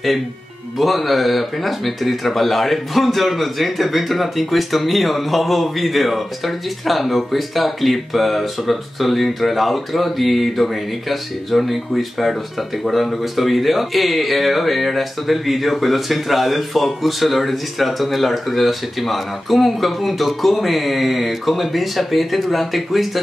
E buon, eh, appena smette di traballare, buongiorno gente e bentornati in questo mio nuovo video. Sto registrando questa clip, eh, soprattutto l'intro e l'outro di domenica, sì, il giorno in cui spero state guardando questo video. E eh, vabbè, il resto del video, quello centrale, il focus, l'ho registrato nell'arco della settimana. Comunque appunto, come, come ben sapete, durante questa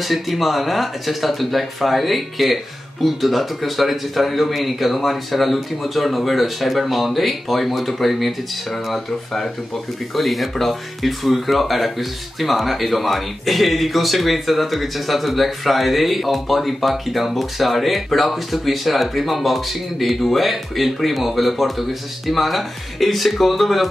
settimana c'è stato il Black Friday che appunto dato che sto registrando domenica domani sarà l'ultimo giorno ovvero il Cyber Monday poi molto probabilmente ci saranno altre offerte un po' più piccoline però il fulcro era questa settimana e domani. E di conseguenza dato che c'è stato il Black Friday ho un po' di pacchi da unboxare però questo qui sarà il primo unboxing dei due il primo ve lo porto questa settimana e il secondo ve lo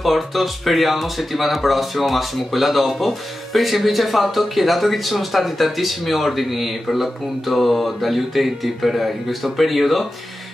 porto speriamo settimana prossima massimo quella dopo per il semplice fatto che dato che ci sono stati tantissimi ordini per l'appunto dagli utenti per, in questo periodo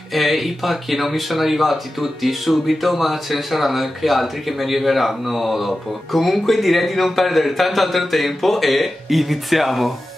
eh, i pacchi non mi sono arrivati tutti subito ma ce ne saranno anche altri che mi arriveranno dopo. Comunque direi di non perdere tanto altro tempo e iniziamo.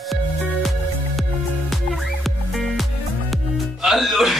Allora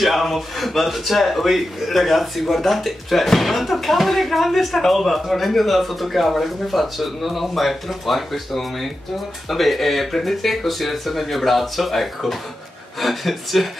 siamo. Ma cioè voi ragazzi guardate cioè quanto cavolo è grande sta roba. Prendendo dalla fotocamera come faccio? Non ho un metro qua in questo momento. Vabbè eh, prendete in considerazione il mio braccio ecco. Cioè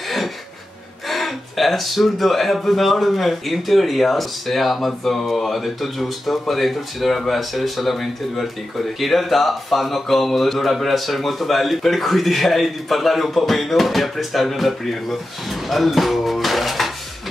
è assurdo, è abnorme. In teoria, se Amazon ha detto giusto Qua dentro ci dovrebbero essere solamente due articoli Che in realtà fanno comodo Dovrebbero essere molto belli Per cui direi di parlare un po' meno E apprestarmi ad aprirlo. Allora.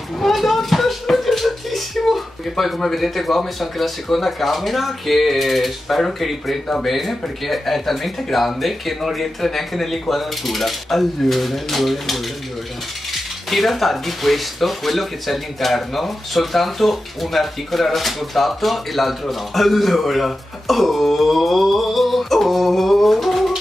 Madonna, sono gasatissimo Perché poi come vedete qua ho messo anche la seconda camera Che spero che riprenda bene Perché è talmente grande che non rientra neanche nell'inquadratura. Allora, allora, allora, allora in realtà di questo, quello che c'è all'interno, soltanto un articolo era sfruttato e l'altro no. Allora, oh, oh,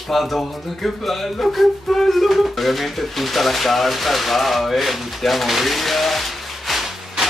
madonna che bello, che bello. Ovviamente tutta la carta, vabbè, buttiamo via.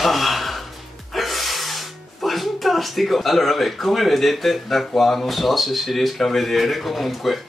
Ah. Fantastico Allora vabbè come vedete da qua non so se si riesca a vedere comunque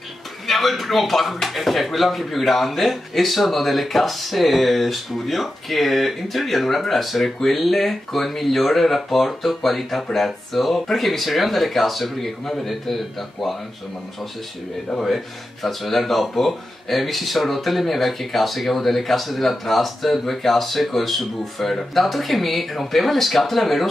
prendiamo il primo pacco che è quello anche più grande e sono delle casse studio che in teoria dovrebbero essere quelle con il migliore rapporto qualità-prezzo perché mi servivano delle casse perché come vedete da qua insomma non so se si vede vabbè vi faccio vedere dopo eh, mi si sono rotte le mie vecchie casse che avevo delle casse della Trust due casse col subwoofer. Dato che mi rompeva le scatole avere un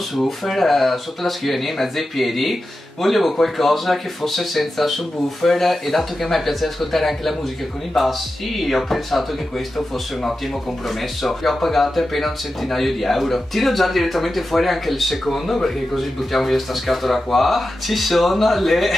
subwoofer eh, sotto la scrivania in mezzo ai piedi volevo qualcosa che fosse senza subwoofer e dato che a me piace ascoltare anche la musica con i bassi ho pensato che questo fosse un ottimo compromesso. E ho pagato appena un centinaio di euro. Tiro già direttamente fuori anche il secondo perché così buttiamo via sta scatola qua. Ci sono le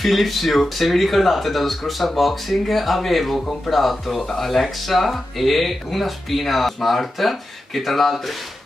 Philips Hue. Se vi ricordate dallo scorso unboxing avevo comprato Alexa e una spina smart che tra l'altro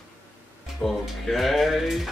Ok.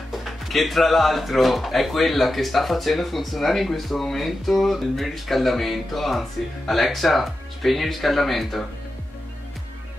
Che tra l'altro è quella che sta facendo funzionare in questo momento il mio riscaldamento anzi Alexa spegni il riscaldamento.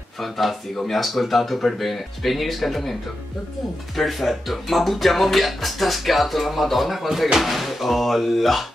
Fantastico mi ha ascoltato per bene. Spegni il riscaldamento. Ok. Perfetto. Ma buttiamo via sta scatola madonna quanto è grande. Oh là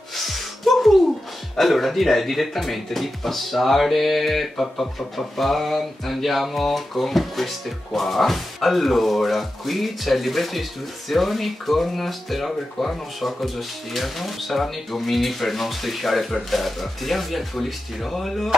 uh -huh. Allora direi direttamente di passare pa, pa, pa, Andiamo con queste qua. Allora qui c'è il libretto di istruzioni con queste robe qua Non so cosa siano. Saranno i gommini per non strisciare per terra. Tiriamo via il polistirolo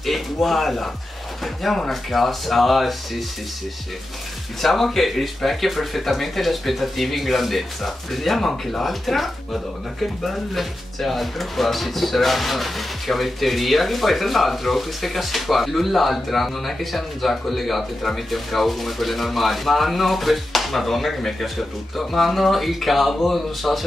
E voilà Prendiamo una cassa Ah sì sì sì sì. Diciamo che rispecchia perfettamente le aspettative in grandezza. Prendiamo anche l'altra. Madonna che belle. C'è altro qua? Sì ci saranno cavetteria Che poi tra l'altro queste casse qua L'un l'altra non è che siano già collegate tramite un cavo come quelle normali Ma hanno questo Madonna che mi casca tutto. Ma hanno il cavo Non so se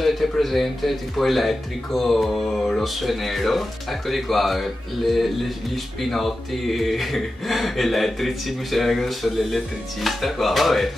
avete presente Tipo elettrico rosso e nero. Eccoli qua le, le, Gli spinotti elettrici Mi sembra che sono l'elettricista qua Vabbè.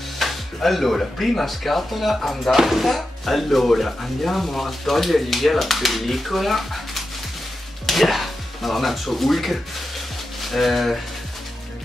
Allora, prima scatola andata. Allora, andiamo a togliergli via la pellicola. Yeah. Madonna, suo Hulk. Eh,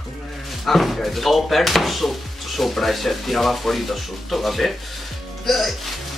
come... Ah, ok, ho perso sotto sopra e si tirava fuori da sotto, vabbè.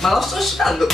Ma lo sto sudando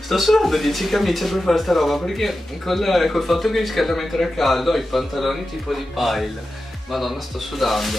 Sto sudando 10 camicie per fare sta roba perché col, col fatto che il riscaldamento era caldo ho i pantaloni tipo di pile. Madonna sto sudando.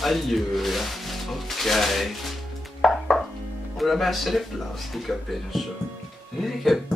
Allora ok. Dovrebbe essere plastica penso. Vedi che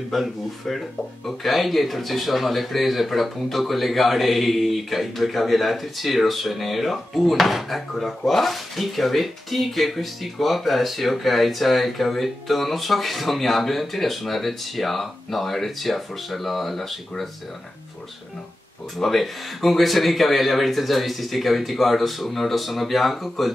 bel woofer. Ok dietro ci sono le prese per appunto collegare i, i due cavi elettrici rosso e nero. Una eccola qua. I cavetti che questi qua beh sì ok c'è il cavetto. Non so che nomi abbiano in teoria sono RCA no RCA forse è l'assicurazione. Forse no. Vabbè, comunque sono i cavelli, avrete già visto questi cavetti qua, uno rosso e uno bianco col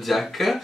jack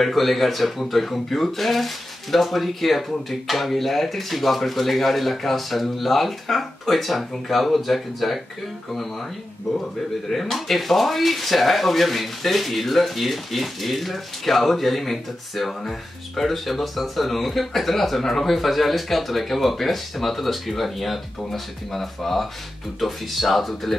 per collegarci appunto al computer Dopodiché appunto i cavi elettrici qua per collegare la cassa l'un l'altra Poi c'è anche un cavo jack jack, come mai? Boh vabbè vedremo. E poi c'è ovviamente il, il, il, il cavo di alimentazione. Spero sia abbastanza lungo Che poi tra l'altro è una roba che faceva le scatole che avevo appena sistemato la scrivania Tipo una settimana fa Tutto fissato, tutte le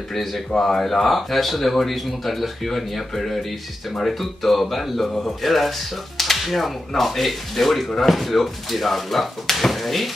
prese qua e là. Adesso devo rismontare la scrivania per risistemare tutto Bello. E adesso apriamo. No e devo ricordarmi che devo girarla ok?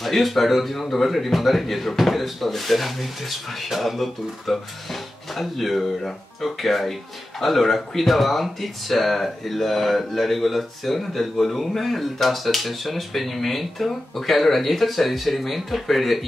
Ma io spero di non doverle rimandare indietro perché le sto letteralmente sfasciando tutto. Allora ok allora qui davanti c'è la regolazione del volume il tasto accensione e spegnimento. Ok allora dietro c'è l'inserimento per,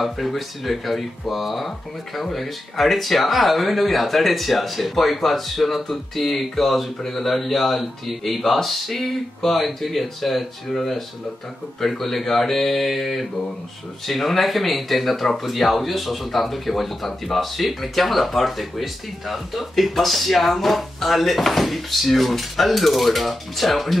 per questi due cavi qua. Come cavolo è che si chiama? RCA ah avevo indovinato RCA sì. Poi qua ci sono tutti i cosi per regolare gli alti e i bassi. Qua in teoria c'è ci dovrà adesso l'attacco per collegare boh non so. Sì non è che ne intenda troppo di audio so soltanto che voglio tanti bassi. Mettiamo da parte questi intanto e passiamo alle Philips Hue. Allora cioè il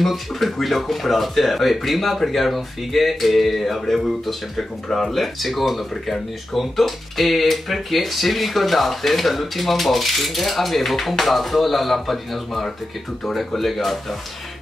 motivo per cui le ho comprate è vabbè prima perché erano fighe e avrei voluto sempre comprarle. Secondo perché erano in sconto. E perché se vi ricordate dall'ultimo unboxing avevo comprato la lampadina smart che tuttora è collegata.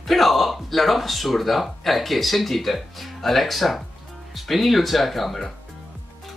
Però la roba assurda è che sentite Alexa spegni luce della camera.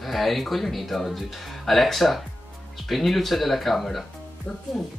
Eh, è incoglionita oggi. Alexa spegni luce della camera Ok.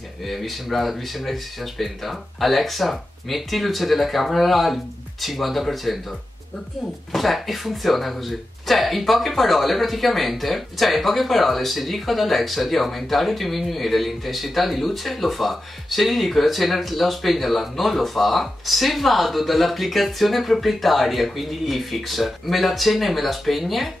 Eh, vi, sembra, vi sembra che si sia spenta? Alexa, metti luce della camera al 50%. Ok. Cioè, e funziona così. Cioè, in poche parole, praticamente, cioè, in poche parole, se dico ad Alexa di aumentare o diminuire l'intensità di luce, lo fa. Se gli dico di accenderla o spegnerla, non lo fa. Se vado dall'applicazione proprietaria, quindi l'IFIX, me la accende e me la spegne,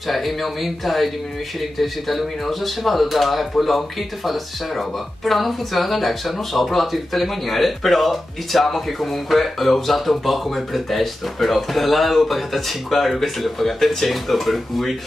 cioè, e mi aumenta e diminuisce l'intensità luminosa. Se vado da Apple HomeKit, fa la stessa roba. Però non funziona da Alexa, non so, ho provato in tutte le maniere. Però, diciamo che comunque l'ho usato un po' come pretesto. Però, là l'avevo pagata 5 euro, questa le ho pagate 100 per cui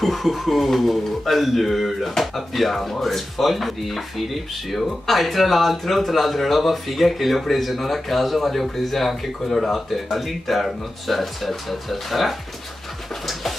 uh, uh, uh. allora abbiamo il foglio di Philips io. Ah e tra l'altro tra l'altro roba figa che le ho prese non a caso ma le ho prese anche colorate. All'interno c'è c'è c'è c'è c'è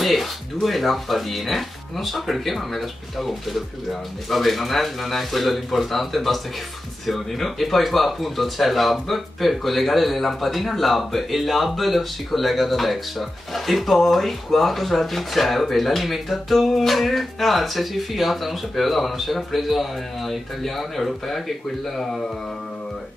le due lampadine. Non so perché ma me le aspettavo un pelo più grandi. Vabbè non è, non è quello l'importante basta che funzionino. E poi qua appunto c'è l'hub. Per collegare le lampadine all'hub e l'hub si collega ad Alexa. E poi qua cosa c'è? Vabbè l'alimentatore. Ah c'è si figata non sapevo no, non si era presa italiana europea che quella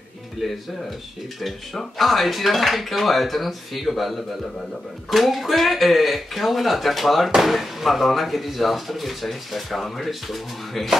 inglese, sì, penso. Ah, ti danno anche il cavo Ethernet, figo, bella, bella, bella, bella. Comunque, eh, cavolate a parte, madonna che disastro che c'è in sta camera in sto momento.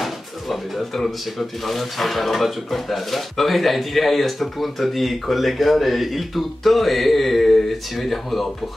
Vabbè, d'altronde se continuano c'è una roba giù per terra. Vabbè dai, direi a sto punto di collegare il tutto e ci vediamo dopo.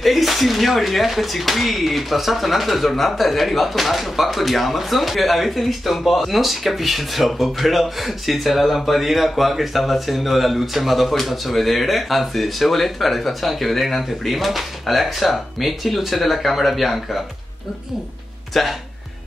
E signori, eccoci qui, passata un'altra giornata ed è arrivato un altro pacco di Amazon che avete visto un po', non si capisce troppo, però sì, c'è la lampadina qua che sta facendo la luce, ma dopo vi faccio vedere. Anzi, se volete, guarda, vi faccio anche vedere in anteprima. Alexa, metti luce della camera bianca. Ok. Cioè,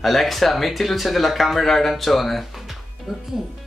Alexa, metti luce della camera arancione. Ok.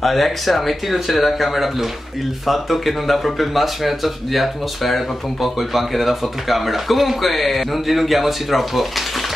Alexa, metti luce della camera blu. Il fatto che non dà proprio il massimo di atmosfera è proprio un po' colpa anche della fotocamera. Comunque, non dilunghiamoci troppo.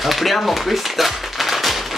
Apriamo questa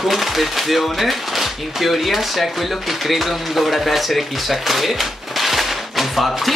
confezione. In teoria, se è quello che credo non dovrebbe essere chissà che. Infatti,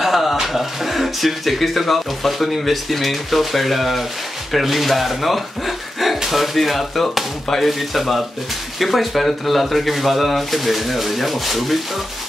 Ah, sì, cioè questo qua ho fatto un investimento per, uh, per l'inverno ho ordinato un paio di ciabatte che poi spero tra l'altro che mi vadano anche bene lo vediamo subito.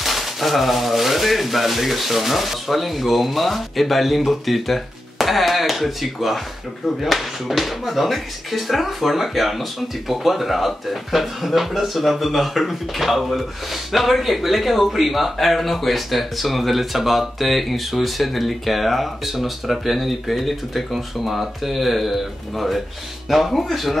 Ah, guardate che belle che sono suole in gomma e belle imbottite. Eh, eccoci qua. Lo proviamo subito. Madonna, che, che strana forma che hanno. Sono tipo quadrate. Madonna, però sono abnormi, cavolo. No, perché quelle che avevo prima erano queste. Sono delle ciabatte insulse dell'Ikea. Sono strapiene di peli, tutte consumate. Vabbè. No, comunque sono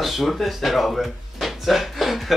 assurde queste robe. Cioè,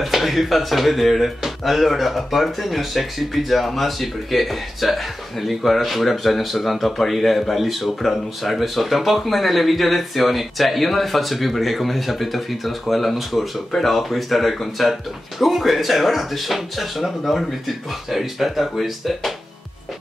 vi faccio vedere. Allora, a parte il mio sexy pigiama Sì, perché, cioè, nell'inquadratura bisogna soltanto apparire belli sopra Non serve sotto. È un po' come nelle video lezioni. Cioè, io non le faccio più perché, come sapete, ho finito la scuola l'anno scorso Però questo era il concetto. Comunque, cioè, guardate, sono, cioè, sono abnormi, tipo Cioè, rispetto a queste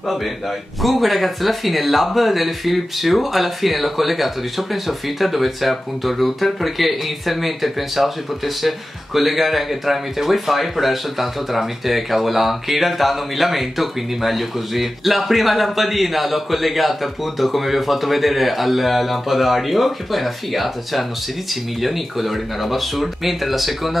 Va bene, dai. Comunque ragazzi, alla fine il lab delle Philips Hue, alla fine l'ho collegato di sopra in soffitta dove c'è appunto il router perché inizialmente pensavo si potesse collegare anche tramite wifi, però è soltanto tramite cavolan, che in realtà non mi lamento, quindi meglio così. La prima lampadina l'ho collegata appunto come vi ho fatto vedere al lampadario, che poi è una figata, cioè hanno 16 milioni di colori, una roba assurda, mentre la seconda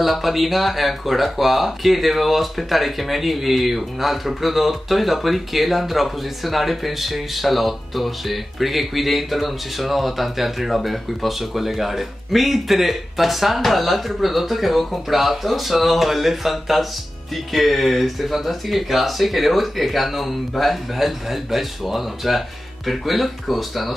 lampadina è ancora qua, che devo aspettare che mi arrivi un altro prodotto e dopodiché la andrò a posizionare penso in salotto, sì. Perché qui dentro non ci sono tante altre robe a cui posso collegare. Mentre passando all'altro prodotto che avevo comprato sono le fantastiche, queste fantastiche casse che devo dire che hanno un bel bel bel bel suono, cioè per quello che costano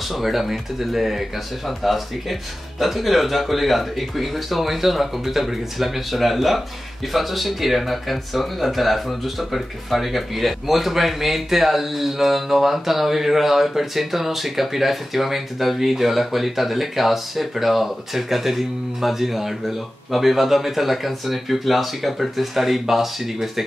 sono veramente delle casse fantastiche dato che le ho già collegate. E qui in questo momento non ho computer perché c'è la mia sorella. Vi faccio sentire una canzone dal telefono giusto per farvi capire. Molto probabilmente al 99,9% non si capirà effettivamente dal video la qualità delle casse però cercate di immaginarvelo. Vabbè vado a mettere la canzone più classica per testare i bassi di queste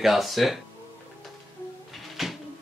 casse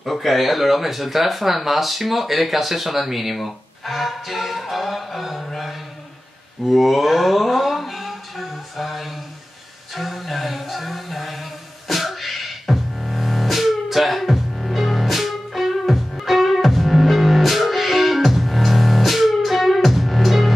Ok, allora ho messo il telefono al massimo e le casse sono al minimo. Wow. Cioè.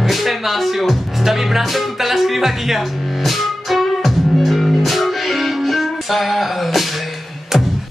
Questo è il massimo. Sta vibrando tutta la scrivania.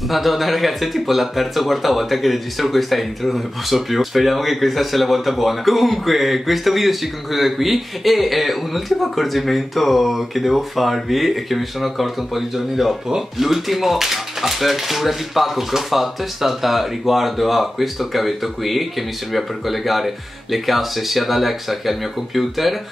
Madonna ragazzi è tipo la terza o quarta volta che registro questa intro Non ne posso più. Speriamo che questa sia la volta buona. Comunque questo video si conclude qui E eh, un ultimo accorgimento che devo farvi E che mi sono accorto un po' di giorni dopo. L'ultimo apertura di pacco che ho fatto è stata riguardo a questo cavetto qui che mi serviva per collegare le casse sia ad Alexa che al mio computer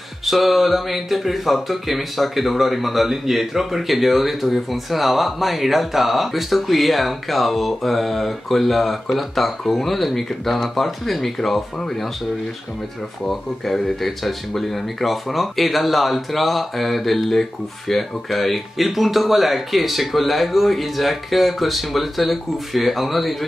solamente per il fatto che mi sa che dovrò rimandarlo indietro perché vi avevo detto che funzionava ma in realtà questo qui è un cavo eh, con l'attacco uno da una parte del microfono vediamo se lo riesco a mettere a fuoco ok vedete che c'è il simbolino del microfono e dall'altra eh, delle cuffie ok. Il punto qual è? Che se collego il jack col simboletto delle cuffie a uno dei due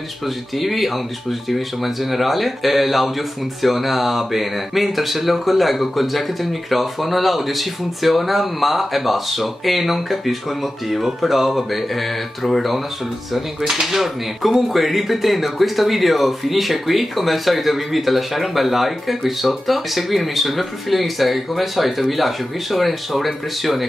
dispositivi, a un dispositivo insomma in generale, eh, l'audio funziona bene. Mentre se lo collego col jack del microfono l'audio si funziona ma è basso. E non capisco il motivo, però vabbè eh, troverò una soluzione in questi giorni. Comunque ripetendo questo video finisce qui, come al solito vi invito a lasciare un bel like qui sotto e seguirmi sul mio profilo Instagram che come al solito vi lascio qui sopra in sovraimpressione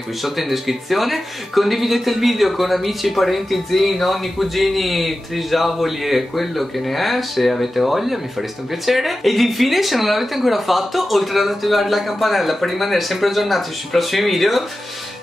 qui sotto in descrizione. Condividete il video con amici, parenti, zii nonni, cugini, trisavoli e quello che ne è, se avete voglia mi fareste un piacere. Ed infine se non l'avete ancora fatto, oltre ad attivare la campanella per rimanere sempre aggiornati sui prossimi video,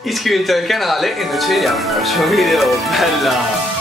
iscrivetevi al canale e noi ci vediamo al prossimo video. Bella!